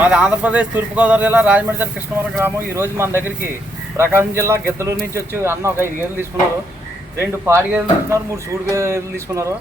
మాది ఆంధ్రప్రదేశ్ తూర్పుగోదావరి జిల్లా రాజమండ్రి దగ్గర కృష్ణవరం గ్రామం. ఈ రోజు మన దగ్గరికి ప్రకాశం జిల్లా గిద్దలూరు నుంచి వచ్చి అన్న ఒక ఐదు గేదెలు తీసుకున్నారు. రెండు పాడి గేదెలు తీసుకున్నారు మూడు సూడు గేదెలు తీసుకున్నారు.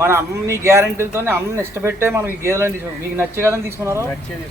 మన అన్ని గ్యారెంటీలతో అన్న ఇష్టపెట్టే మనం ఈ గేదెలను తీసుకున్నాం. మీకు నచ్చే కదని తీసుకున్నారు.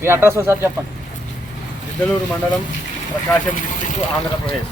మీ అడ్రస్ ఒకసారి చెప్పండి. ఇద్దలూరు మండలం ప్రకాశం డిస్టిక్ ఆంధ్రప్రదేశ్.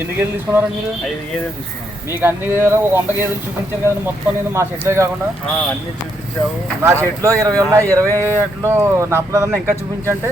ఎన్ని గేదెలు తీసుకున్నారండి మీరు? ఐదు గేదెలు తీసుకున్నాను మీకు అన్ని ఒక వంద గేదెలు చూపించారు కదండి. మొత్తం నేను మా షెడ్లే కాకుండా. అన్నీ చూపించావు. నా షెడ్లో ఇరవై ఉన్నాయి ఇరవై ఏట్లో నప్పలేదన్నా ఇంకా చూపించంటే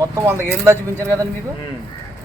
మొత్తం వంద గేదెలా చూపించాను కదండి మీకు.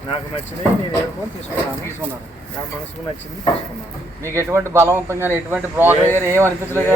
నాకు నచ్చినవి నేను ఏరుకొని తీసుకున్నాను. తీసుకున్నారు. నా మనసుకు నచ్చింది తీసుకున్నాను. మీకు ఎటువంటి బలవంతం కానీ ఎటువంటి బ్రోకర్ కానీ ఏం అనిపించలేదు.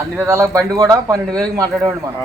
అన్ని విధాల బండి కూడా పన్నెండు వేలకి మాట్లాడేవాడి మనం.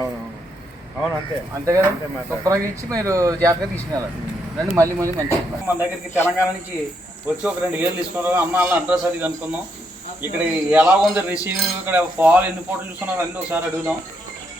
అవును అంతే. అంతే కదా. శుభ్రంగా ఇచ్చి మీరు జాగ్రత్తగా తీసుకున్నారు రండి మళ్ళీ మళ్ళీ మంచి మన దగ్గరికి తెలంగాణ నుంచి వచ్చి ఒక రెండు వేలు తీసుకున్నారు. అమ్మ వాళ్ళ అడ్రస్ అది కనుక్కుందాం. ఇక్కడ ఎలా ఉంది రిసీవ్ ఇక్కడ పాలు ఎన్ని పూటలు చూసుకున్నారు అన్నీ ఒకసారి అడుగుదాం.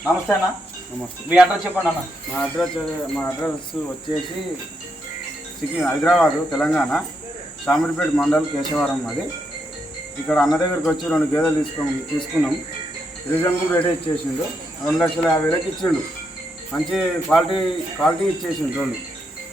నమస్తే అన్న. నమస్తే. మీ అడ్రస్ చెప్పండి అన్న. మా అడ్రస్ మా అడ్రస్ వచ్చేసి సిక్కిం హైదరాబాదు తెలంగాణ. సామిడిపేట మండల్ కేశవరం అది ఇక్కడ అన్న దగ్గరికి వచ్చి రెండు గేదెలు తీసుకో తీసుకున్నాం. రీజనబుల్ రేటే ఇచ్చేసిండు. రెండు లక్షల యాభై వేలకి ఇచ్చిండు. మంచి క్వాలిటీ క్వాలిటీ ఇచ్చేసిండు రెండు.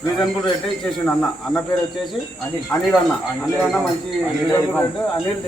రీజనబుల్ రేటే ఇచ్చేసిండు అన్న. అన్న పేరు వచ్చేసి అనిల్. అనిల్ అన్న. అనిల్ అన్న మంచి రీజనబుల్ రేటు అనిల్.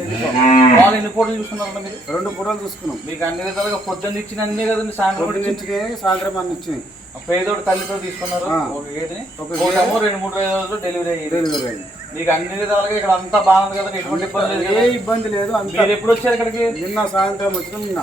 పాలు ఎన్ని పూటలు చూసుకున్నారన్న మీరు? రెండు పూటలు తీసుకున్నాం. మీకు అన్ని విధాలుగా పొద్దున్న ఇచ్చిన అన్నీ కదండి సాయంత్రం సాయంత్రం అన్ని ఇచ్చింది పేదోడు తల్లితో తీసుకున్నారు. ఒక గేదెని ఒక ఒకటేమో రెండు మూడు రోజులు డెలివరీ అయ్యింది. డెలివరీ అయింది మీకు అన్ని విధాలుగా ఇక్కడ అంతా బాగుంది కదా ఎటువంటి ఇబ్బంది లేదు ఏ? ఇబ్బంది లేదు అంత మీరు ఎప్పుడు వచ్చారు ఇక్కడికి? నిన్న సాయంత్రం వచ్చినాం నిన్న.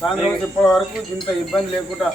సాయంత్రం వచ్చి ఇప్పటి వరకు ఇంత ఇబ్బంది లేకుండా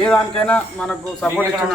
ఏ దానికైనా మనకు సపోర్ట్ ఇచ్చిన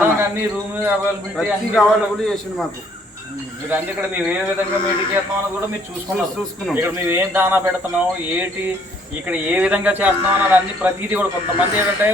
కావాలి చేసిండు మాకు. మీరు అన్ని ఇక్కడ మేము ఏ విధంగా మీటింగ్ చేస్తున్నాం అని కూడా మీరు చూసుకున్నారు. చూసుకున్నాం. ఇక్కడ మేము ఏం దానా పెడుతున్నాం ఏంటి ఇక్కడ ఏ విధంగా చేస్తున్నాం అన్నది అన్ని ప్రతిదీ కూడా కొంతమంది ఏంటంటే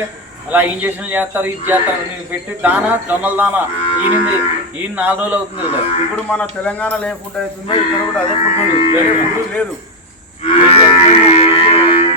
అలా ఇంజక్షన్లు చేస్తారు ఇది చేస్తారు మీరు పెట్టి దానా జొన్నల దానా ఈయనింది ఈయన నాలుగు రోజులు అవుతుంది కదా. ఇప్పుడు మన తెలంగాణలో ఏ ఫుడ్ అవుతుందో ఇక్కడ కూడా అదే ఫుడ్ ఉంది. వేరే ఫుడ్ లేదు.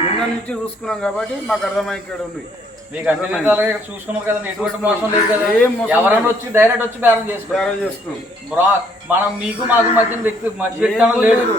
నిన్న నుంచి చూసుకున్నాం కాబట్టి మాకు అర్థమై ఇక్కడ ఉంది. మీకు అన్ని విధాలుగా చూసుకున్నారు కదా ఎటువంటి మోసం లేదు కదా. ఏం మోసం ఎవరైనా వచ్చి డైరెక్ట్ వచ్చి బేరం చేసుకోవాలి తయారు చేసుకున్నాం బ్రా మనం మీకు మాకు మధ్య వ్యక్తి మధ్య వ్యక్తి లేదు.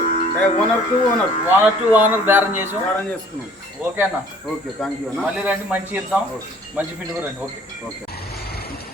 Owner to owner owner to owner బేరం చేసాం. తయారు చేసుకున్నాం. ఓకే అన్న. ఓకే థ్యాంక్ యూ అన్న. మళ్ళీ రండి మంచి ఇద్దాం మంచి పిండి కూడా రండి ఓకే ఓకే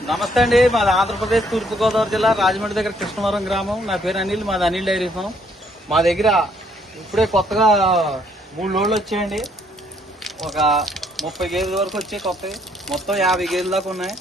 నమస్తే అండి మాది ఆంధ్రప్రదేశ్ తూర్పుగోదావరి జిల్లా రాజమండ్రి దగ్గర కృష్ణవరం గ్రామం. నా పేరు అనిల్ మాది అనిల్ డైరీ ఫామ్. మా దగ్గర ఇప్పుడే కొత్తగా మూడు లోడ్లు వచ్చాయండి. ఒక ముప్పై గేదెల వరకు వచ్చాయి కొత్తవి మొత్తం యాభై గేదెల దాకా ఉన్నాయి.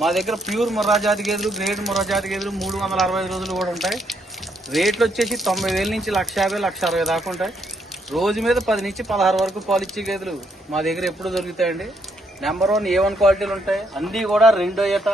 మా దగ్గర ప్యూర్ ముర్రా జాతి గేదెలు గ్రేడ్ ముర్రా జాతి గేదెలు మూడు వందల అరవై ఐదు రోజులు కూడా ఉంటాయి. రేట్లు వచ్చేసి తొంభై వేల నుంచి లక్ష యాభై లక్ష అరవై దాకా ఉంటాయి. రోజు మీద పది నుంచి పదహారు వరకు పాలు ఇచ్చే గేదెలు మా దగ్గర ఎప్పుడు దొరుకుతాయండి? నెంబర్ వన్ ఏ వన్ క్వాలిటీలు ఉంటాయి. అన్నీ కూడా రెండో ఈత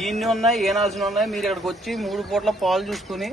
ఈయన్ని ఉన్నాయి ఏనాల్సిన ఉన్నాయి. మీరు ఇక్కడికి వచ్చి మూడు పూట్ల పాలు చూసుకుని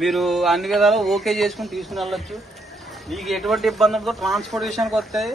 మీరు అన్ని విధాలు ఓకే చేసుకుని తీసుకుని వెళ్ళొచ్చు. మీకు ఎటువంటి ఇబ్బంది ఉండదు. ట్రాన్స్పోర్టేషన్కి వస్తాయి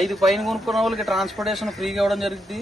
ఐదు పైన కొనుక్కున్న వాళ్ళకి ట్రాన్స్పోర్టేషన్ ఫ్రీగా ఇవ్వడం జరుగుతుంది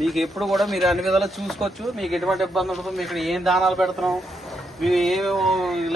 మీకు ఎప్పుడు కూడా మీరు అన్ని విధాలు చూసుకోవచ్చు. మీకు ఎటువంటి ఇబ్బంది ఉండదు. మీకు ఇక్కడ ఏం దానాలు పెడుతున్నాం మేము ఏ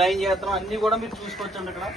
లైన్ చేస్తున్నాం అన్నీ కూడా మీరు చూసుకోవచ్చు అండి ఇక్కడ.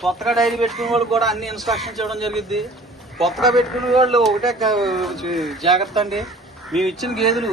కొత్తగా డైరీ పెట్టుకునే వాళ్ళకి కూడా అన్ని ఇన్స్ట్రక్షన్స్ ఇవ్వడం జరిగింది కొత్తగా పెట్టుకునే వాళ్ళు ఒకటే జాగ్రత్త అండి. మేము ఇచ్చిన గేదెలు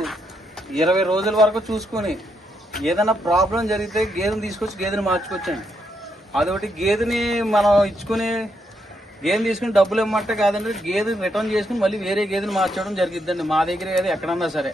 ఇరవై రోజుల వరకు చూసుకొని ఏదైనా ప్రాబ్లం జరిగితే గేదెని తీసుకొచ్చి గేదెని మార్చుకోవచ్చండి. అదొకటి గేదెని మనం ఇచ్చుకుని గేదెని తీసుకుని డబ్బులు ఇమ్మంటే కాదండి గేదెని రిటర్న్ చేసుకుని మళ్ళీ వేరే గేదెని మార్చడం జరిగిద్దండి. మా దగ్గర ఏదో ఎక్కడన్నా సరే.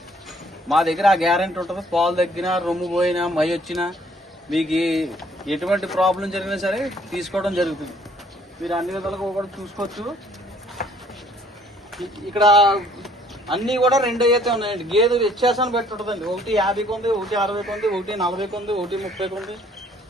మా దగ్గర ఆ గ్యారెంటీ ఉంటుంది. పాలు తగ్గినా రొమ్ము పోయినా మై వచ్చినా మీకు ఎటువంటి ప్రాబ్లం జరిగినా సరే తీసుకోవడం జరుగుతుంది. మీరు అన్ని విధాలుగా కూడా చూసుకోవచ్చు. ఇక్కడ అన్నీ కూడా రెండు అయితే ఉన్నాయండి. గేదె వ్యత్యాసాన్ని బట్టి ఉంటుందండి. ఒకటి యాభైకి ఉంది ఒకటి అరవైకి ఉంది ఒకటి నలభైకి ఉంది ఒకటి ముప్పైకి ఉంది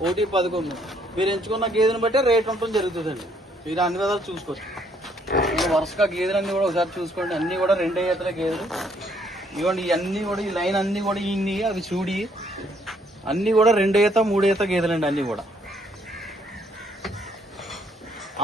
ఒకటి పదికి ఉంది. మీరు ఎంచుకున్న గేదెని బట్టి రేట్ ఉండటం జరుగుతుందండి. మీరు అన్ని విధాలు చూసుకోవచ్చు. వరుసగా గేదెలన్నీ కూడా ఒకసారి చూసుకోండి. అన్నీ కూడా రెండే ఈతల గేదెలు. ఇవ్వండి ఇవన్నీ కూడా ఈ లైన్ అన్నీ కూడా ఇన్ని అవి చూడి. అన్నీ కూడా రెండు ఈత మూడు ఈత గేదెలండి అన్నీ కూడా.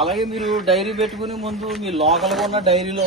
అలాగే మీరు డైరీ పెట్టుకునే ముందు మీ లోకల్గా ఉన్న డైరీలో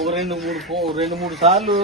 ఒక రెండు మూడు రెండు మూడు సార్లు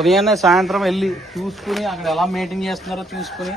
ఉదయాన్నే సాయంత్రం వెళ్ళి చూసుకుని అక్కడ ఎలా మెయింటైన్ చేస్తున్నారో చూసుకుని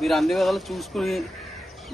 మీరు అన్ని విధాలు చూసుకుని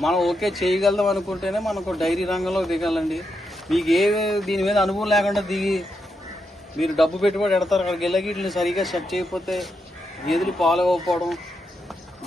మనం ఓకే చేయగలదాం అనుకుంటేనే మనకు డైరీ రంగంలో దిగాలండి. మీకు ఏ దీని మీద అనుభవం లేకుండా దిగి మీరు డబ్బు పెట్టుబడి పెడతారు అక్కడికి వెళ్ళి వీటిని సరిగా సెట్ చేయకపోతే గేదెలు పాలు ఇవ్వకపోవడం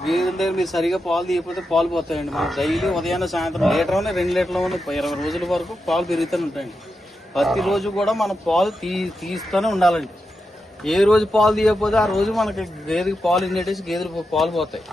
గేదెల దగ్గర మీరు సరిగా పాలు తీయకపోతే పాలు పోతాయండి. మనం డైలీ ఉదయాన్నే సాయంత్రం లీటర్ ఉన్న రెండు లీటర్లు ఉన్న ఇరవై రోజుల వరకు పాలు పెరుగుతూనే ఉంటాయండి. ప్రతిరోజు కూడా మనం పాలు తీ తీస్తూనే ఉండాలండి. ఏ రోజు పాలు తీయకపోతే ఆ రోజు మనకి గేదెకి పాలు ఇంజేటేసి గేదెలు పాలు పోతాయి.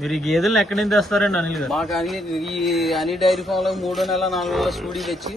మీరు ఈ గేదెలను ఎక్కడి నుంచి తెస్తారండి అనిల్ గారు? మాకు అని ఈ అని డైరీ ఫామ్లో మూడో నెల నాలుగు నెలల సూడి తెచ్చి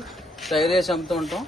తయారు చేసి అమ్ముతూ ఉంటాం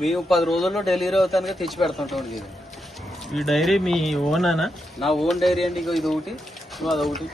మేము పది రోజుల్లో డెలివరీ అవుతానికి తెచ్చి పెడుతుంటాం గేదె ఈ డైరీ మీ ఓనేనా? నా ఓన్ డైరీ అండి ఇగో ఇది ఒకటి ఇగో అది ఒకటి.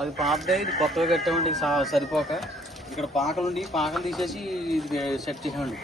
అది పాత డైరీ కొత్తగా కట్టామండి సరిపోక. ఇక్కడ పాకలు ఉండి పాకలు తీసేసి ఇది సెట్ చేసామండి.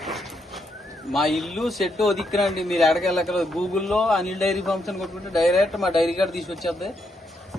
మా ఇల్లు సెట్ ఒదిక్కునండి మీరు ఎక్కడికి వెళ్ళక్కర్లేదు గూగుల్లో అనిల్ డైరీ ఫార్మ్స్ అని కొట్టుకుంటే డైరెక్ట్ మా డైరీ కార్డు తీసుకొచ్చేద్ది.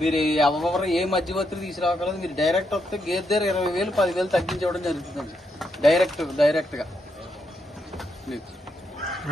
మీరు ఎవరు ఏ మధ్యవర్తులు తీసుకురావక్కర్లేదు మీరు డైరెక్ట్ వస్తే గేదె దగ్గర ఇరవై వేలు పదివేలు తగ్గించడం జరుగుతుందండి. డైరెక్ట్ డైరెక్ట్గా. మీకు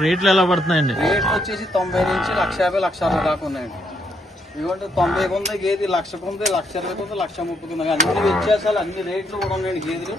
రేట్లు ఎలా పడుతున్నాయండి? రేట్లు వచ్చేసి తొంభై నుంచి లక్ష యాభై లక్ష అరవై దాకా ఉన్నాయండి. ఇవ్వండి తొంభైకి ఉంది గేది లక్షకు ఉంది లక్ష ఇరవైకి ఉంది లక్ష ముప్పైకి ఉంది అన్ని వ్యత్యాసాలు అన్ని రేట్లు కూడా ఉన్నాయండి గేదెలు.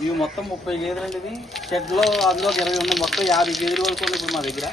ఇవి మొత్తం ముప్పై గేదెలు అండి ఇవి. షెడ్లో అందులో ఇరవై ఉన్నాయి. మొత్తం యాభై గేదెల వరకు ఇప్పుడు మా దగ్గర.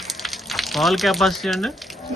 పాల్ కెపాసిటీ అండి?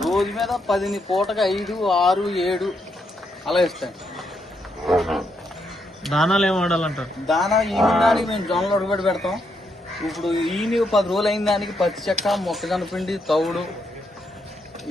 రోజు మీద పదిని పూటకి ఐదు ఆరు ఏడు అలా ఇస్తాయి. దానాలు ఏం వాడాలంటారు? దానా ఈయన దానికి మేము జొన్నలు ఉడకబెట్టి పెడతాం. ఇప్పుడు ఈయన పది రోజులు అయిన దానికి పత్తి చెక్క మొక్కజొన్న పిండి తవుడు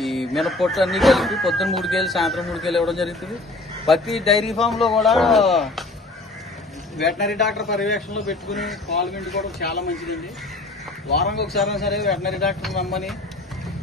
ఈ మినపొట్టు అన్ని కలిపి పొద్దున్న మూడు కేలు సాయంత్రం మూడు కేలు ఇవ్వడం జరుగుతుంది. ప్రతి డైరీ ఫామ్లో కూడా వెటనరీ డాక్టర్ పర్యవేక్షణలో పెట్టుకుని పాలు పిండుకోవడం చాలా మంచిదండి. వారానికి ఒకసారి సరే వెటనరీ డాక్టర్ నమ్మని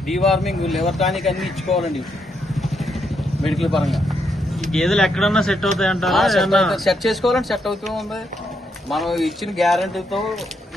డీవార్మింగ్ లివర్ టానిక్ అన్ని ఇచ్చుకోవాలండి. మెడికల్ పరంగా. గేదెలు ఎక్కడన్నా సెట్ అవుతాయి. అంటారా సెట్ చేసుకోవాలంటే సెట్ అవుతూ ఉంది. మనం ఇచ్చిన గ్యారంటీతో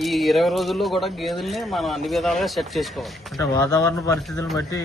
ఈ ఇరవై రోజుల్లో కూడా గేదెల్ని మనం అన్ని విధాలుగా సెట్ చేసుకోవాలి. అంటే వాతావరణ పరిస్థితులను బట్టి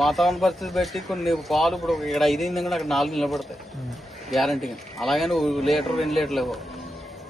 వాతావరణ పరిస్థితి బట్టి కొన్ని పాలు ఇప్పుడు ఇక్కడ ఐదు అయింది కూడా అక్కడ నాలుగు నిలబడతాయి. గ్యారంటీగా అలాగని ఒక లీటర్ రెండు లీటర్లు ఇవ్వవు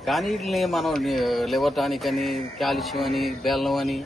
కానీ వీటిని మనం లివర్ టానిక్ అని కాల్షియం అని బెల్లం అని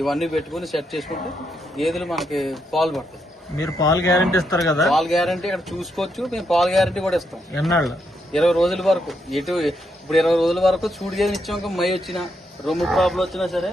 ఇవన్నీ పెట్టుకుని సెట్ చేసుకుంటే గేదెలు మనకి పాలు పడతాయి. మీరు పాలు గ్యారెంటీ ఇస్తారు కదా? పాలు గ్యారంటీ ఇక్కడ చూసుకోవచ్చు మేము పాలు గ్యారంటీ కూడా ఇస్తాం. ఎన్నాళ్ళు? ఇరవై రోజుల వరకు. ఎటు ఇప్పుడు ఇరవై రోజుల వరకు చూడు గేదెని ఇచ్చాక మై వచ్చినా రొమ్ము ప్రాబ్లం వచ్చినా సరే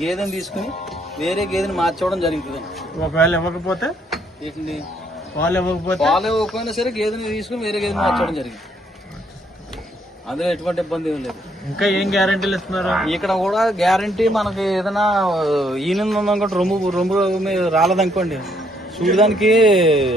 గేదెని తీసుకుని వేరే గేదెని మార్చడం జరుగుతుంది. ఒకవేళ ఇవ్వకపోతే? వీటిని పాలు ఇవ్వకపోతే? పాలు ఇవ్వకపోయినా సరే గేదెని తీసుకుని వేరే గేదెని మార్చడం జరిగింది. అందులో ఎటువంటి ఇబ్బంది ఏం లేదు. ఇంకా ఏం గ్యారెంటీలు ఇస్తున్నారు? ఇక్కడ కూడా గ్యారంటీ మనకి ఏదైనా ఈయన ఉందనుకోండి రొమ్ము రొమ్ము రాలేదనుకోండి చూడడానికి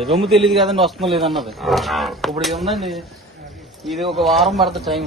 రొమ్ము తెలియదు కదండి వస్తుందో లేదన్నది ఇప్పుడు ఇది ఉందండి ఇది ఒక వారం పడుతుంది టైం.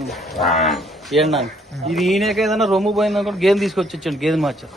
ఎండానికి ఇది ఈయనకి ఏదైనా రొమ్ము పోయిందనుకోండి గేదె తీసుకొచ్చి ఇచ్చండి గేదె మార్చారు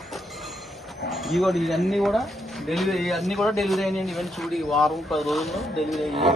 ఇవి కూడా ఇవన్నీ కూడా డెలివరీ అన్ని కూడా డెలివరీ అయినాయండి ఇవన్నీ చూడు వారం పది రోజుల్లో డెలివరీ అయ్యాయి.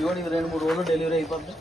ఇవన్నీ ఇది రెండు మూడు రోజులు డెలివరీ అయిపోద్ది.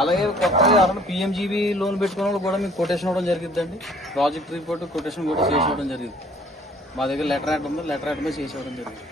అలాగే కొత్తగా ఎవరైనా పిఎంజీబీ లోన్ పెట్టుకున్న వాళ్ళు కూడా మీకు కొటేషన్ ఇవ్వడం జరిగిద్దండి. ప్రాజెక్ట్ రిపోర్ట్ కొటేషన్ కూడా చేసి ఇవ్వడం జరిగింది. మా దగ్గర లెటర్ యాడ్ ఉంది లెటర్ యాడ్ మీద చేసి ఇవ్వడం జరిగింది.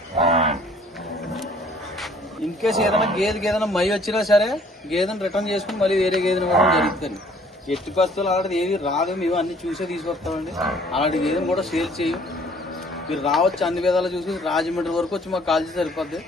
ఇన్ కేసు ఏదైనా గేదెకి ఏదైనా మై వచ్చినా సరే గేదెని రిటర్న్ చేసుకుని మళ్ళీ వేరే గేదెని ఇవ్వడం జరుగుతుంది ఎట్టి పరిస్థితులు అలాంటిది ఏది రాదు మేము అన్ని చూసే తీసుకొస్తామండి. అలాంటి గేదెని కూడా సేల్ చేయం. మీరు రావచ్చు అన్ని విధాలు చూసి రాజమండ్రి వరకు వచ్చి మాకు కాల్ చేసి సరిపోద్ది.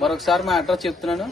మరొకసారి మా అడ్రస్ చెప్తున్నాను.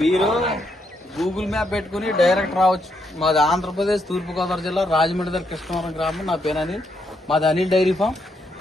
మీరు గూగుల్ మ్యాప్ పెట్టుకుని డైరెక్ట్ రావచ్చు. మాది ఆంధ్రప్రదేశ్ తూర్పుగోదావరి జిల్లా రాజమండ్రి దగ్గర కృష్ణవరం గ్రామం. నా పేరు అనిల్. మాది అనిల్ డైరీ ఫామ్.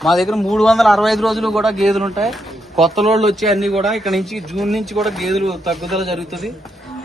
మా దగ్గర మూడు వందల అరవై ఐదు రోజులు కూడా గేదెలు ఉంటాయి. కొత్త లోళ్ళు వచ్చే అన్ని కూడా ఇక్కడ నుంచి జూన్ నుంచి కూడా గేదెలు తగ్గుదల జరుగుతుంది.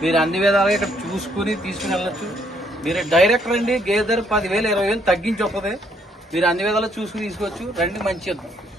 మీరు అన్ని విధాలుగా ఇక్కడ చూసుకుని తీసుకుని వెళ్ళచ్చు. మీరు డైరెక్ట్ రండి. గేదె పదివేలు ఇరవై వేలు తగ్గించి వస్తుంది మీరు అన్ని విధాలు చూసుకుని తీసుకోవచ్చు. రండి మంచి